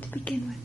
To begin with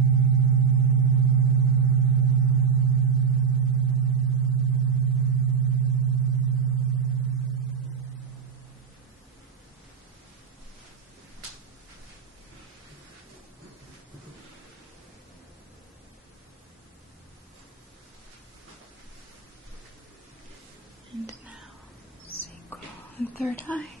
third eye.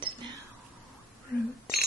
And now, roots.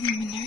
Mira.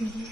And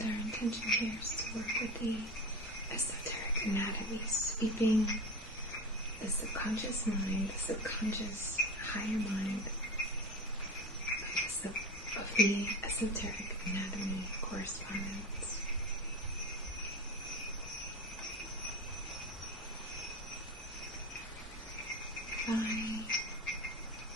our intention here is to work with the esoteric anatomy, sweeping the subconscious mind, the subconscious higher mind of the esoteric anatomy correspondence.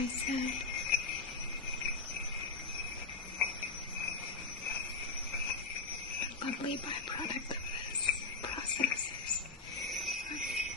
A lovely byproduct of this process is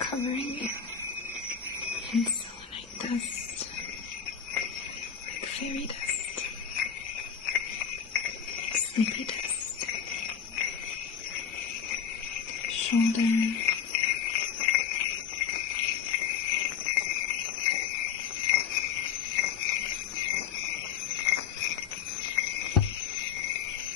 covering you in selenite dust,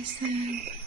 Down the bicep.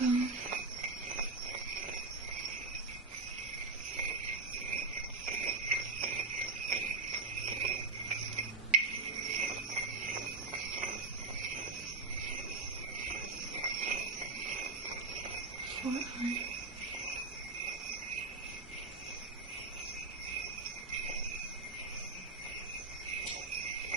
elbow.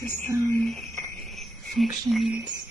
system functions,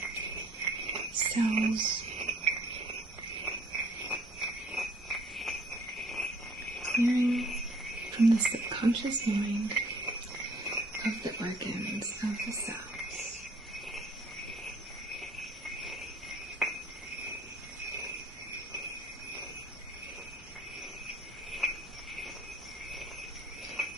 cells. Clearing from the subconscious mind of the organs of the cells.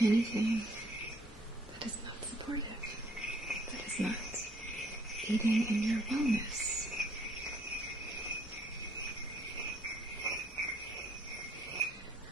Anything delighting in your wellness.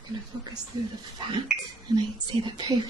I'm going to focus through the fat, and I say that very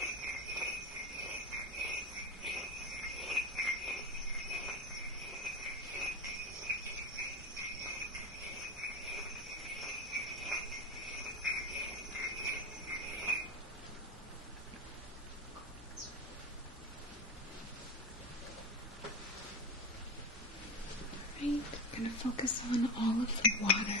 focus on all of the water,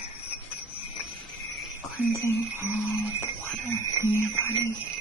cleansing all of the water from your body.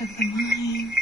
of the mind.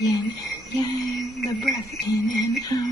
Yin and yang, the breath in and out.